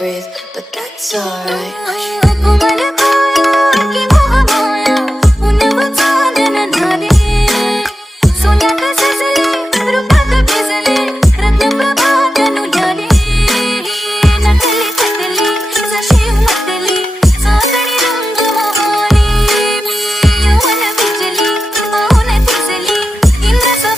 breathe, but that's alright.